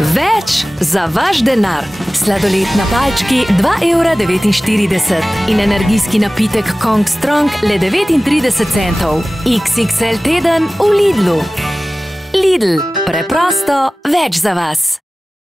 Več za vaš denar. Sladoled na palčki 2,49 evra in energijski napitek Kong Strong le 39 centov. XXL teden v Lidlu. Lidl, preprosto več za vas.